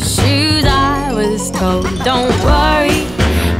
shoes, I was told. Don't worry,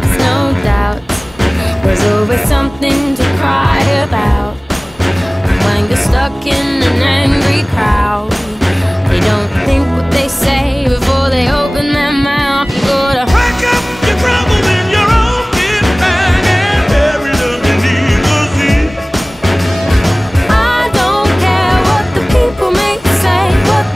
there's no doubt. There's always something to cry about when you're stuck in an angry crowd.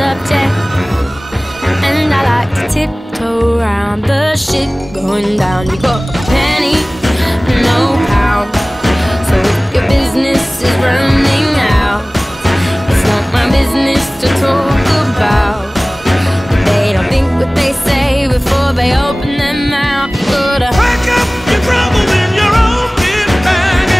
subject. And I like to tiptoe around the shit going down. You go.